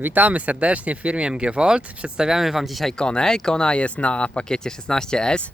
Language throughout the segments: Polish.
Witamy serdecznie w firmie MG Volt. Przedstawiamy Wam dzisiaj Konę. Kona jest na pakiecie 16S.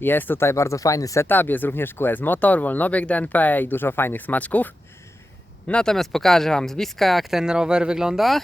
Jest tutaj bardzo fajny setup, jest również QS motor, wolnobieg DNP i dużo fajnych smaczków. Natomiast pokażę Wam z bliska jak ten rower wygląda.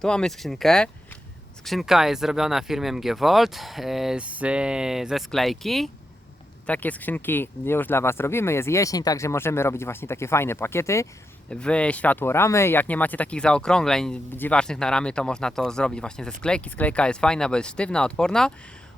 Tu mamy skrzynkę. Skrzynka jest zrobiona w firmie MG Volt e, z, ze sklejki. Takie skrzynki już dla Was robimy. Jest jesień, także możemy robić właśnie takie fajne pakiety w światło ramy. Jak nie macie takich zaokrągleń dziwacznych na ramy, to można to zrobić właśnie ze sklejki. Sklejka jest fajna, bo jest sztywna, odporna.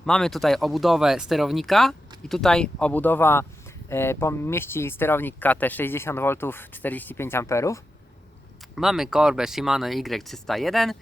Mamy tutaj obudowę sterownika i tutaj obudowa e, pomieści sterownik KT 60 V 45 A. Mamy korbę Shimano Y301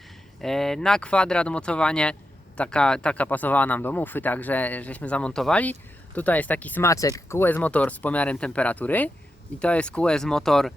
e, na kwadrat mocowanie. Taka, taka pasowała nam do mufy, także żeśmy zamontowali. Tutaj jest taki smaczek QS motor z pomiarem temperatury i to jest QS motor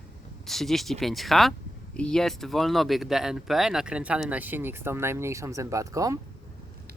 35H i jest wolnobieg DNP nakręcany na silnik z tą najmniejszą zębatką.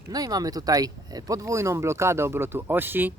No i mamy tutaj e, podwójną blokadę obrotu osi,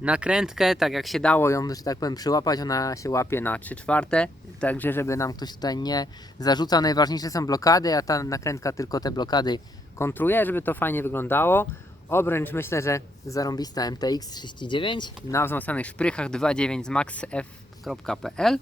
nakrętkę, tak jak się dało ją, że tak powiem, przyłapać, ona się łapie na 3 czwarte, także żeby nam ktoś tutaj nie zarzucał, najważniejsze są blokady, a ta nakrętka tylko te blokady kontruje, żeby to fajnie wyglądało. Obręcz myślę, że zarąbista MTX 39 na wzmocnionych szprychach 2.9 z maxf.pl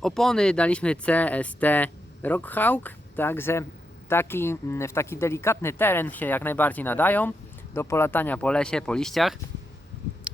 Opony daliśmy CST Rockhawk, także taki, w taki delikatny teren się jak najbardziej nadają do polatania po lesie, po liściach.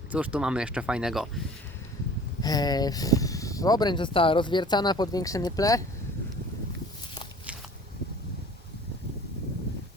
Cóż tu mamy jeszcze fajnego? Eee, obręcz została rozwiercana pod większe nyple.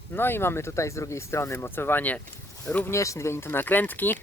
No i mamy tutaj z drugiej strony mocowanie również, dwie to nakrętki.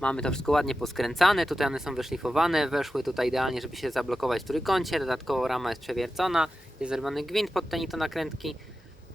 Mamy to wszystko ładnie poskręcane, tutaj one są wyszlifowane, weszły tutaj idealnie, żeby się zablokować w trójkącie, dodatkowo rama jest przewiercona, jest zrobiony gwint pod te nito nakrętki,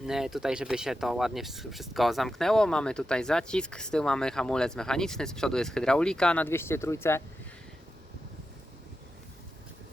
E, tutaj żeby się to ładnie wsz- wszystko zamknęło, mamy tutaj zacisk, z tyłu mamy hamulec mechaniczny, z przodu jest hydraulika na 203.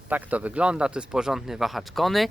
Tak to wygląda, tu jest porządny wahacz kony.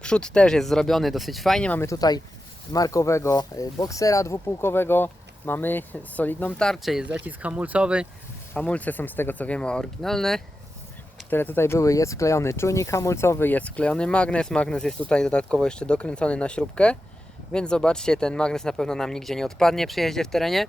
Przód też jest zrobiony dosyć fajnie. Mamy tutaj markowego e, boksera dwupółkowego. Mamy solidną tarczę, jest zacisk hamulcowy. Hamulce są z tego co wiemy oryginalne. Które tutaj były, jest wklejony czujnik hamulcowy, jest wklejony magnes. Magnes jest tutaj dodatkowo jeszcze dokręcony na śrubkę. Więc zobaczcie, ten magnes na pewno nam nigdzie nie odpadnie przy jeździe w terenie.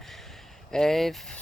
E,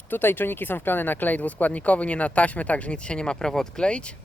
Tutaj czujniki są wklejone na klej dwuskładnikowy, nie na taśmę, także nic się nie ma prawa odkleić.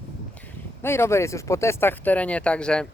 No i rower jest już po testach w terenie, także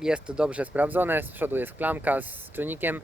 jest to dobrze sprawdzone. Z przodu jest klamka z czujnikiem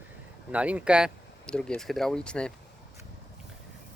na linkę, drugi jest hydrauliczny.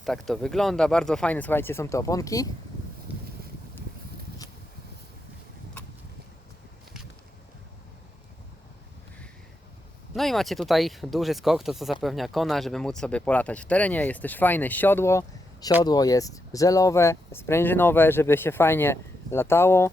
Tak to wygląda. Bardzo fajne, słuchajcie, są te oponki. No i macie tutaj duży skok, to co zapewnia kona, żeby móc sobie polatać w terenie. Jest też fajne siodło. Siodło jest żelowe, sprężynowe, żeby się fajnie latało.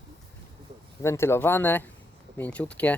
Wentylowane, mięciutkie.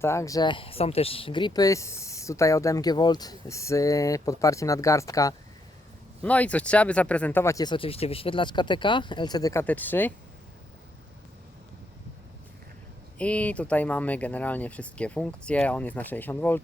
Także są też gripy z, tutaj od MG Volt z y, podparciem nadgarstka. No i coś trzeba by zaprezentować. Jest oczywiście wyświetlacz KTK LCD KT3. I tutaj mamy generalnie wszystkie funkcje. On jest na 60 V.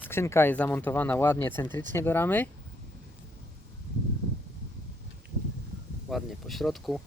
Skrzynka jest zamontowana ładnie centrycznie do ramy. Ładnie po środku.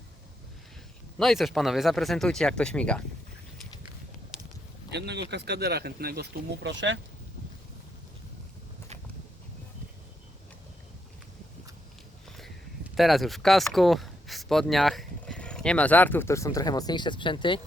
No i cóż panowie, zaprezentujcie jak to śmiga. Jednego kaskadera chętnego z tłumu, proszę. Teraz już w kasku, w spodniach. Nie ma żartów, to już są trochę mocniejsze sprzęty.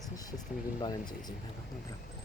Coś się z tym gimbalem dzieje. Dobra.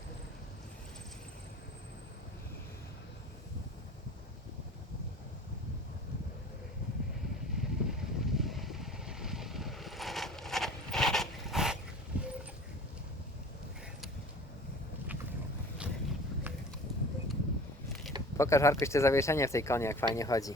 Pokaż Arkuś te zawieszenie w tej konie, jak fajnie chodzi.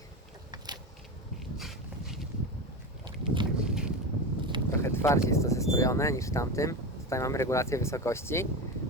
Trochę twardziej jest to zestrojone niż w tamtym. Tutaj mamy regulację wysokości.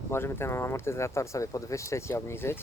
Możemy ten amortyzator sobie podwyższyć i obniżyć.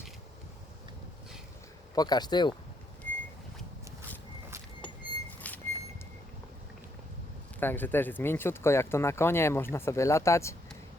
Pokaż tył. Także też jest mięciutko jak to na konie, można sobie latać.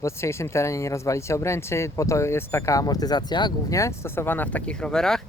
W ostrzejszym terenie nie rozwalicie obręczy, po to jest taka amortyzacja głównie stosowana w takich rowerach.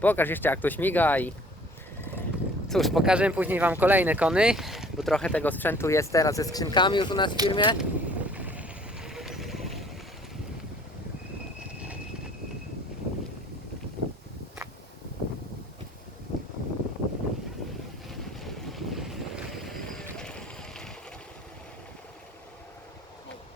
Pokaż jeszcze jak to śmiga i cóż, pokażę później Wam kolejne kony, bo trochę tego sprzętu jest teraz ze skrzynkami już u nas w firmie.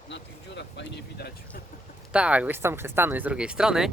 Na tych dziurach fajnie widać. Tak, wiesz co, muszę z drugiej strony.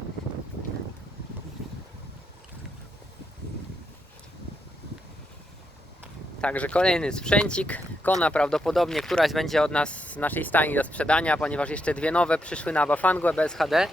Także kolejny sprzęcik. Kona prawdopodobnie któraś będzie od nas z naszej stajni do sprzedania, ponieważ jeszcze dwie nowe przyszły na Bafangu bez HD.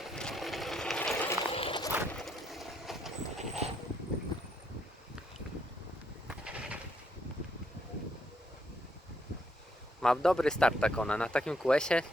Ma dobry start ta kona na takim QS-ie.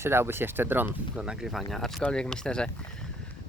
Przydałby się jeszcze dron do nagrywania, aczkolwiek myślę, że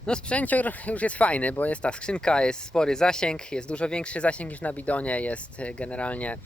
no sprzęcior już jest fajny, bo jest ta skrzynka, jest spory zasięg, jest dużo większy zasięg niż na bidonie, jest e, generalnie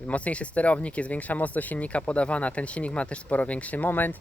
mocniejszy sterownik, jest większa moc do silnika podawana, ten silnik ma też sporo większy moment,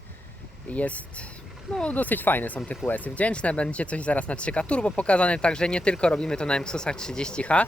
jest no dosyć fajne są te QS-y, wdzięczne, będzie coś zaraz na 3K Turbo pokazane, także nie tylko robimy to na Mxusach 30H, E,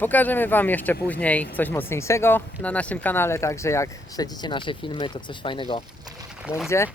Pokażemy Wam jeszcze później coś mocniejszego na naszym kanale, także jak śledzicie nasze filmy, to coś fajnego będzie.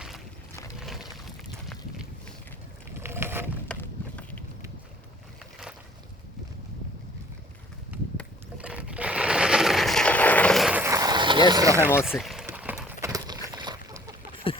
Jest trochę mocy,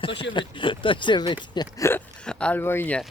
To się wytnie. to się wytnie, albo i nie.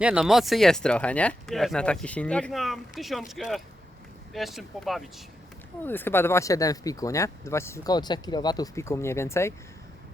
Nie no, mocy jest trochę, nie? jak Jest, na moc. taki silnik. Jak na tysiączkę jest czym pobawić. No, jest chyba 2,7 w piku, nie? 2, około 3 kW w piku mniej więcej.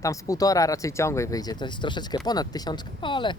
Tam z półtora raczej ciągłej wyjdzie. To jest troszeczkę ponad tysiączkę, ale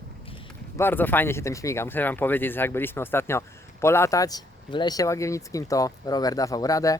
bardzo fajnie się tym śmiga. Muszę Wam powiedzieć, że jak byliśmy ostatnio polatać w lesie łagiewnickim, to rower dawał radę.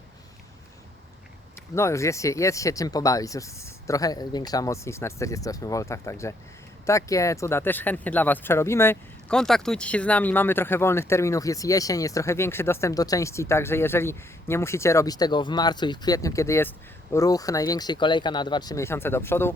No już jest się, jest się czym pobawić. Już trochę większa moc niż na 48 V, także takie cuda też chętnie dla Was przerobimy. Kontaktujcie się z nami, mamy trochę wolnych terminów, jest jesień, jest trochę większy dostęp do części, także jeżeli nie musicie robić tego w marcu i w kwietniu, kiedy jest ruch największej kolejka na 2-3 miesiące do przodu,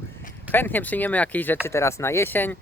chętnie przyjmiemy jakieś rzeczy teraz na jesień.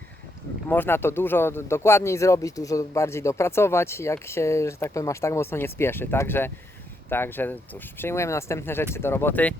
Można to dużo dokładniej zrobić, dużo bardziej dopracować, jak się, że tak powiem, aż tak mocno nie spieszy. Także, także cóż, przyjmujemy następne rzeczy do roboty.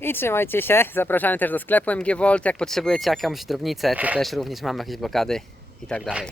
I trzymajcie się. Zapraszamy też do sklepu MG Volt. Jak potrzebujecie jakąś drobnicę, to też również mamy jakieś blokady i tak dalej.